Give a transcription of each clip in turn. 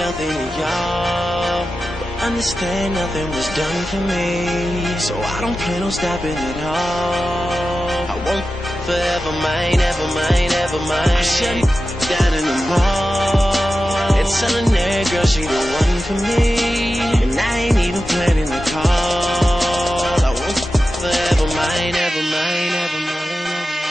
may not mean nothing to y'all, but understand nothing was done for me. So I don't plan on stopping at all. I won't forever mine, ever mind, ever mind. I shut it down in the mall. And that girl she the one for me.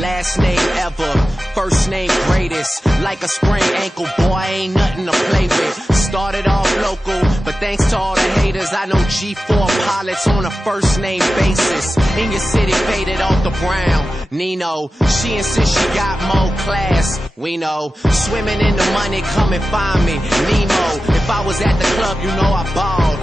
Last name ever, first name greatest. Like a sprained ankle, boy, ain't nothing to play with. Started off local, but thanks to all the haters, I know G4 pilots on a first name basis. In your city, faded off the brown. Nino, she insists she got more class. We know, swimming in the money, come and find me. Nemo, if I was at the club, you know I balled.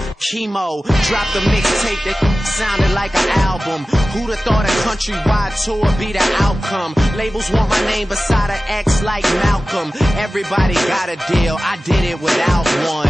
Chemo, dropped a mixtape that sounded like an album. Who'd have thought a countrywide tour be the outcome? Labels want my name beside an X like Malcolm. Everybody got a deal, I did it without one.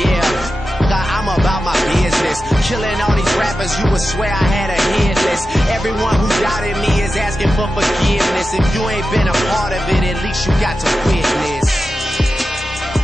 Yeah. I'm about my business. Killing all these rappers, you would swear I had a hit list. Everyone who doubted me is asking for forgiveness. If you ain't been a part of it, at least you got to witness.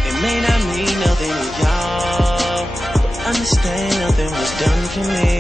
It may not mean nothing to y'all, but understand nothing was done for me.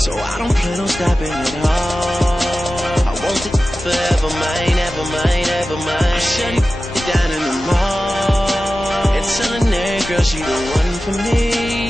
So I don't plan on stopping at all. I want it forever mine, ever mine, ever mine. I shut it down in the mall. And telling that girl she the one for me.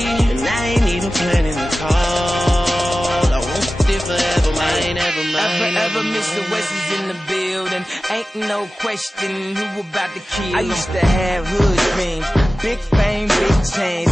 Mine. Ever, ever, Mr. West is in the building. Ain't no question who about to kill I used to have hood dreams, big fame, big chains.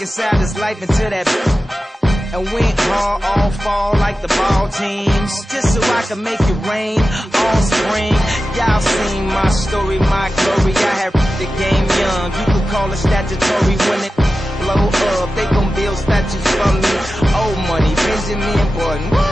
Inside this life until that and went hard all fall like the ball teams. Just so I can make it rain all spring. Y'all seen my story, my glory. I had the game young. You could call it statutory when it blow up. They gon' build statues for me. Old money, Benjamin Button,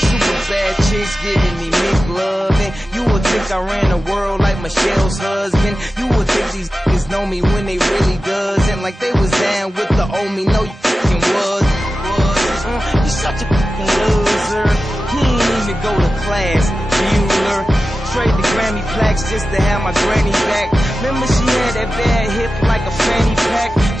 super bad chicks giving me mid loving. You would think I ran the world like Michelle's husband. You would think these niggas know me when they really doesn't. Like they was down with the old me. No, you fucking was. was. Uh, you such a fucking loser. He ain't even go to class. Bueller. Trade the Grammy plaques just to have my granny back. Remember she had that bad hip like a fanny pack.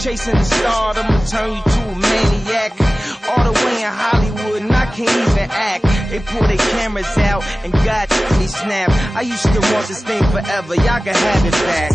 Chasing the star, I'ma turn you to a maniac. All the way in Hollywood, and I can't. They pull their cameras out and got me snap. I used to want this thing forever, y'all can have it back.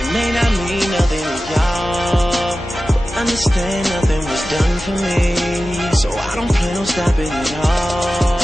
It may not mean nothing to y'all, but understand nothing was done for me. So I don't plan on stopping at all.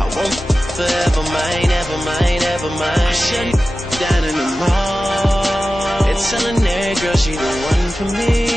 I won't forever mine, ever mine, ever mine. I shut down in the mall. And telling that girl she the one for me.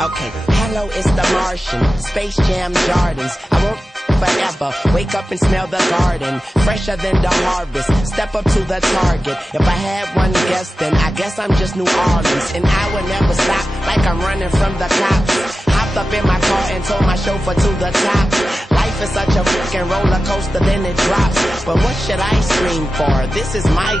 Okay, hello, it's the Martian. Space Jam Jordans. I won't forever. Wake up and smell the garden. Fresher than the harvest. Step up to the target. If I had one guess, then I guess I'm just New Orleans. And I would never stop like I'm running from the cops. Hopped up in my car and told my chauffeur to the top. Life is such a fucking roller coaster, then it drops. But what should I scream for? This is my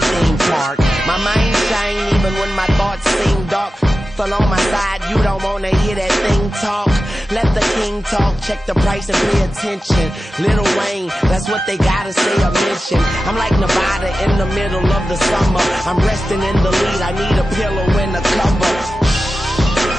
theme park. My mind shine even when my thoughts seem dark. Fall on my side, you don't wanna hear that thing talk. Let the king talk, check the price and pay attention. Lil Wayne, that's what they gotta say or mention. I'm like Nevada in the middle of the summer. I'm resting in the lead, I need a pillow and a cover.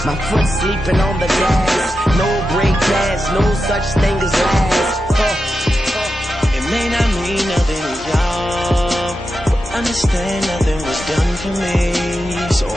My foot sleeping on the gas. No brake pads, no such thing as last. Uh, It may not mean nothing to y'all, but understand nothing was done for me. So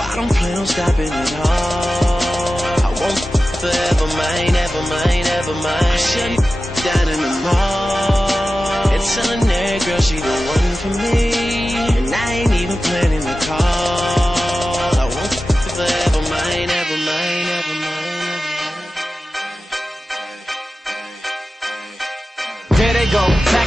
Plan on stopping at all. I won't forever mine, ever mine, ever mine. I shut down in the mall. And telling that girl she the one for me.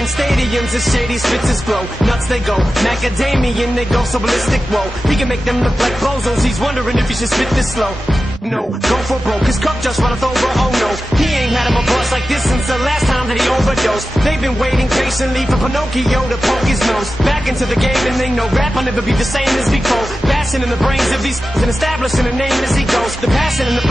In stadiums as Shady spits his flow. Nuts they go, macadamian they go so ballistic. Whoa, he can make them look like bozos. He's wondering if he should spit this slow. No, go for broke, his cup just runneth over. Oh no, he ain't had him a buzz like this since the last time that he overdosed. They've been waiting patiently for Pinocchio to poke his nose back into the game, and they know rap will never be the same as before. Bass blasting in the brains of these and establishing a name as he goes. The passion and the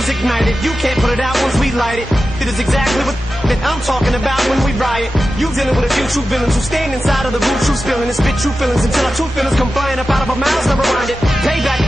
is ignited. You can't put it out once we light it. It is exactly what that I'm talking about when we riot. You dealing with a few true villains who stand inside of the root, true spilling and spit true feelings until our true feelings come flying up out of our mouths. Never mind it. Payback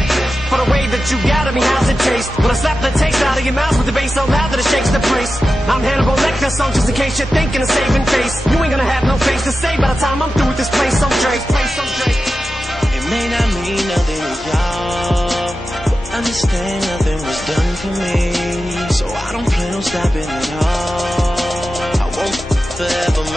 for the way that you got at me. How's it taste? When I slap the taste out of your mouth with the bass so loud that it shakes the place. I'm Hannibal Lecter, so just in case you're thinking of saving face, you ain't gonna have no face to say by the time I'm through with this place. So Drake,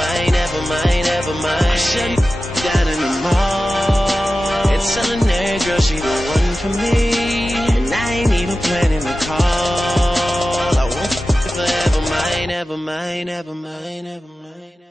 forever mine, ever mine, ever mine. I shut down in the mall. It's telling every girl she the one for me, and I ain't even planning the call. I won't forever mine, ever mine, ever mine, ever mine, ever